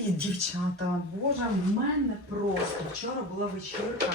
Привіт, дівчата! Боже, в мене просто вчора була вечірка,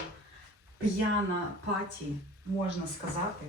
п'яна паті, можна сказати.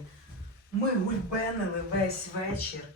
Ми гульбенили весь вечір.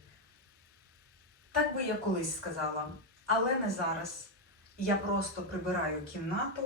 Так би я колись сказала, але не зараз. Я просто прибираю кімнату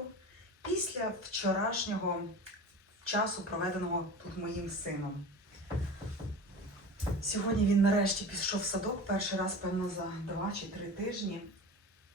після вчорашнього часу, проведеного тут моїм сином. Сьогодні він нарешті пішов в садок перший раз, певно, за два чи три тижні.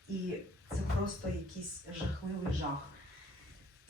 І це просто якийсь жахливий жах.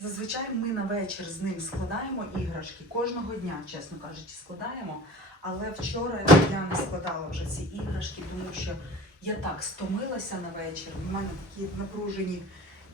Зазвичай ми на вечір з ним складаємо іграшки кожного дня, чесно кажучи, складаємо. Але вчора я не складала вже ці іграшки, тому що я так стомилася на вечір. У мене такі напружені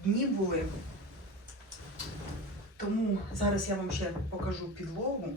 дні були. Тому зараз я вам ще покажу підлогу.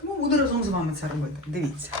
Тому буду разом з вами це робити. Дивіться.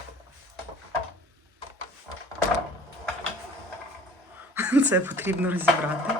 Це потрібно розібрати.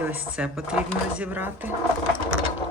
І ось це потрібно розібрати.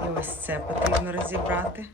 І ось це потрібно розібрати.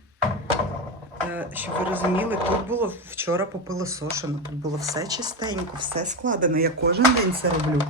Е, Щоб ви розуміли, тут було вчора попилосошено, тут було все чистенько, все складено. Я кожен день це роблю.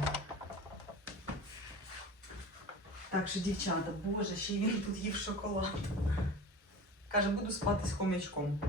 Так що, дівчата, боже, ще він тут їв шоколад. Каже, буду спати з хомячком.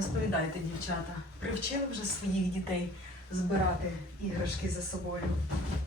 Розповідайте, дівчата, привчили вже своїх дітей збирати іграшки за собою?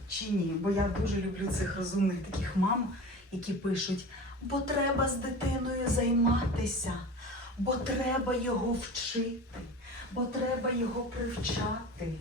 Чи ні? Бо я дуже люблю цих розумних таких мам, які пишуть, бо треба з дитиною займатися, бо треба його вчити, бо треба його привчати.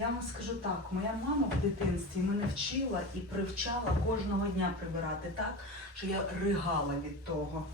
Я вам скажу так, моя мама в дитинстві мене вчила і привчала кожного дня прибирати так, що я ригала від того.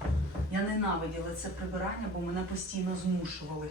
Я ненавиділа це прибирання, бо мене постійно змушували.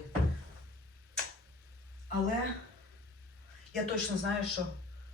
Але я точно знаю, що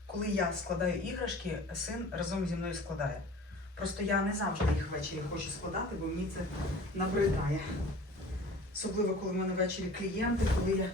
коли я складаю іграшки, син разом зі мною складає. Просто я не завжди їх ввечері хочу складати, бо мені це набридає. Особливо, коли в мене ввечері клієнти, коли я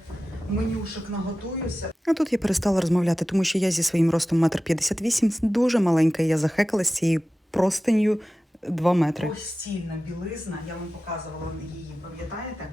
менюшок наготуюся. А тут я перестала розмовляти, тому що я зі своїм ростом 1,58 м дуже маленька. і Я захекалась цією простинью 2 метри. Постільна білизна, я вам показувала її, пам'ятаєте?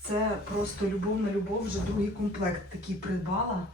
Це просто любов на любов, вже другий комплект такий придбала.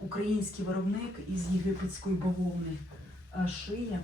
Український виробник із єгипетської бавовни е, шиє.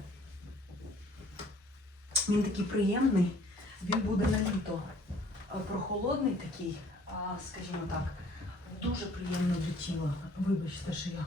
Він такий приємний, він буде на літо. Е, Прохолодний такий, скажімо так, дуже приємно до тіла. Вибачте, що я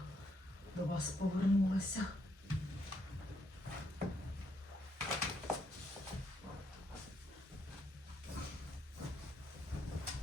до вас повернулася.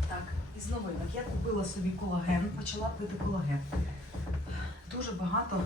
Так, із новинок. Я купила собі колаген, почала пити колаген. Дуже багато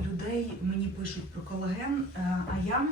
людей мені пишуть про колаген, е, а я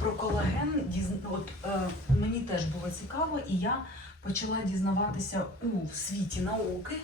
про колаген от, е, мені теж було цікаво, і я почала дізнаватися у світі науки.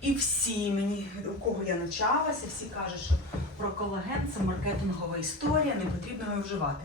І всі мені, у кого я навчалася, всі кажуть, що про колаген це маркетингова історія, не потрібно його вживати.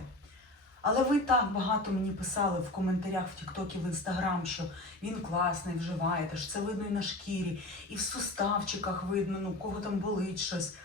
Але ви так багато мені писали в коментарях в Тіктокі, в Інстаграм, що він класний, вживаєте, що це видно і на шкірі, і в суставчиках видно, ну, кого там болить щось.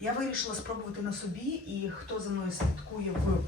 Я вирішила спробувати на собі, і хто за мною слідкує в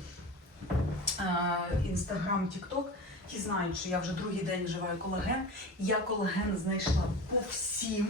Інстаграм, Тікток, ті знають, що я вже другий день вживаю колаген. Я колаген знайшла по всім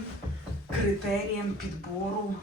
критеріям підбору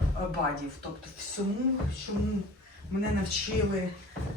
е, бадів. Тобто всьому, чому мене навчили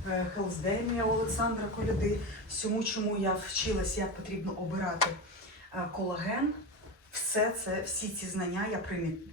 е, Хелсдемія Олександра Коляди, всьому, чому я вчилась, як потрібно обирати е, колаген. Все це, всі ці знання я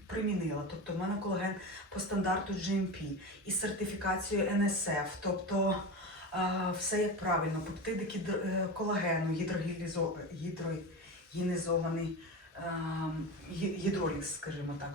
примінила. Тобто, в мене колаген по стандарту GMP із сертифікацією NSF, тобто все як правильно, пептиди е, колагену, е, гідроліз, скажімо так.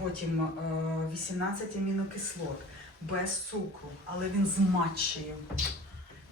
Потім е, 18 амінокислот без цукру, але він з матчею.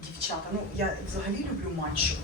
Дівчата, ну я взагалі люблю матчу.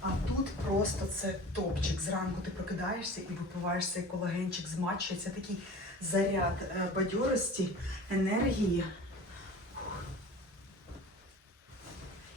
А тут просто це топчик. Зранку ти прокидаєшся і випиваєш цей колагенчик з матчею. Це такий заряд е, бадьорості, енергії.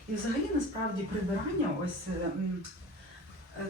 І взагалі насправді прибирання, ось е,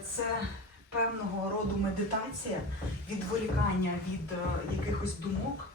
це певного роду медитація, відволікання від е, якихось думок.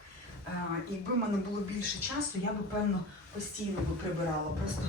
Е, Якби в мене було більше часу, я би певно постійно би прибирала. Просто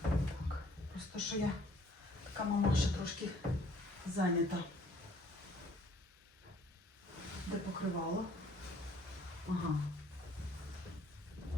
так. Просто що я така мамаша трошки зайнята. Де покривало? Ага.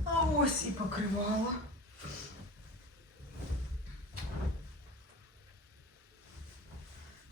А ось і покривало.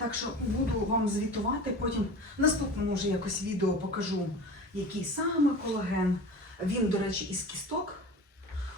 Так що буду вам звітувати, потім в наступному вже якось відео покажу, який саме колаген. Він, до речі, із кісток.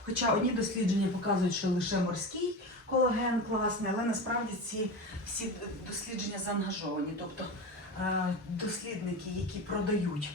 Хоча одні дослідження показують, що лише морський колаген класний, але насправді ці всі дослідження заангажовані. Тобто е, дослідники, які продають,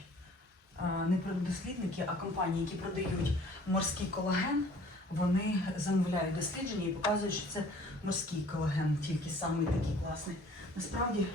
е, не дослідники, а компанії, які продають морський колаген, вони замовляють дослідження і показують, що це морський колаген, тільки самий такий класний. Насправді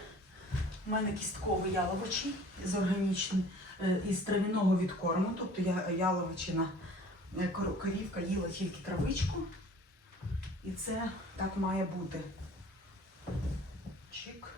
в мене кістковий яловичий з органічним, е, із трав'яного відкорму, тобто я яловичина е, кор- корівка їла тільки травичку. І це так має бути. Чик.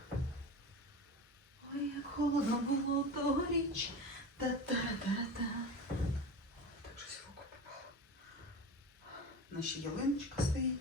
Ой, як холодно було тогоріч. Та-та-та-та. Так щось в руку попало. Наша ялиночка стоїть.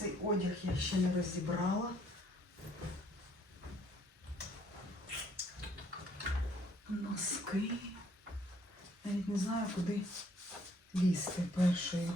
Цей одяг я ще не розібрала. Носки. Навіть не знаю, куди лізти першою.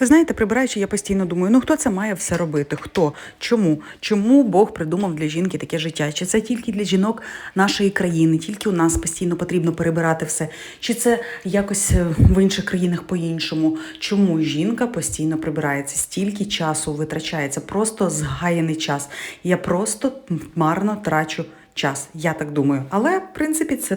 Ви знаєте, прибираючи, я постійно думаю, ну хто це має все робити? Хто? Чому? Чому Бог придумав для жінки таке життя? Чи це тільки для жінок нашої країни? Тільки у нас постійно потрібно перебирати все? Чи це якось е, в інших країнах по-іншому? Чому жінка постійно прибирається? Стільки часу витрачається, просто згаяний час. Я просто марно трачу час, я так думаю. Але в принципі це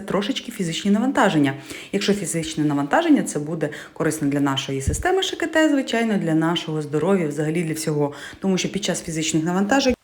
трошечки фізичні навантаження. Якщо фізичне навантаження, це буде корисно для нашої системи ШКТ, звичайно, для нашого здоров'я, взагалі для всього. Тому що під час фізичних навантажень.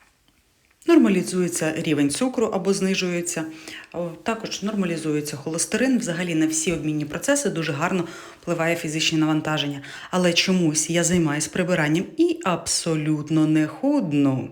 Нормалізується рівень цукру або знижується. Також нормалізується холестерин. Взагалі на всі обмінні процеси дуже гарно впливає фізичне навантаження. Але чомусь я займаюся прибиранням і абсолютно не худну.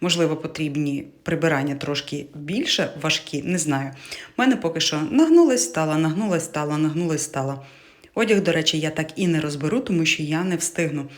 Можливо, потрібні прибирання трошки більше важкі, не знаю. У мене поки що нагнулась, стала, нагнулась, стала, нагнулась, стала. Одяг, до речі, я так і не розберу, тому що я не встигну.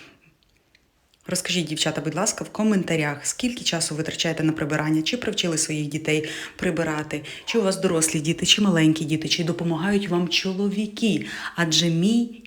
Розкажіть, дівчата, будь ласка, в коментарях, скільки часу витрачаєте на прибирання, чи привчили своїх дітей прибирати, чи у вас дорослі діти, чи маленькі діти, чи допомагають вам чоловіки. Адже мій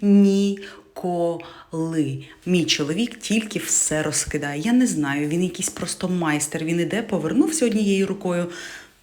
ніколи. Мій чоловік тільки все розкидає. Я не знаю, він якийсь просто майстер. Він іде, повернувся однією рукою.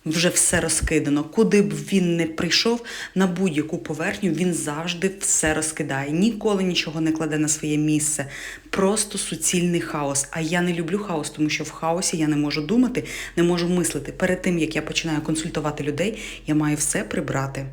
Вже все розкидано. Куди б він не прийшов на будь-яку поверхню, він завжди все розкидає. Ніколи нічого не кладе на своє місце. Просто суцільний хаос. А я не люблю хаос, тому що в хаосі я не можу думати, не можу мислити. Перед тим як я починаю консультувати людей, я маю все прибрати.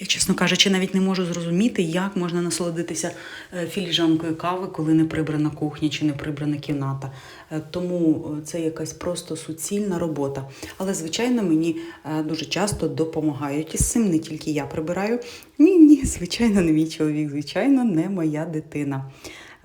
Я, чесно кажучи, навіть не можу зрозуміти, як можна насолодитися е, філіжанкою кави, коли не прибрана кухня чи не прибрана кімната. Е, Тому е, це якась просто суцільна робота. Але, звичайно, мені дуже часто допомагають із цим. Не тільки я прибираю. Ні, ні, звичайно, не мій чоловік, звичайно, не моя дитина.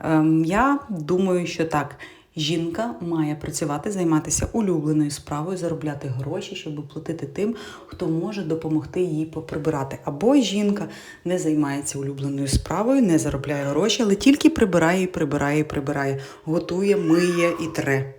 Ем, Я думаю, що так. Жінка має працювати, займатися улюбленою справою, заробляти гроші, щоб платити тим, хто може допомогти їй поприбирати. Або жінка не займається улюбленою справою, не заробляє гроші, але тільки прибирає, і прибирає, і прибирає, готує, миє і тре.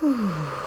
Фух.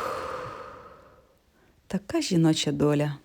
Така жіноча доля.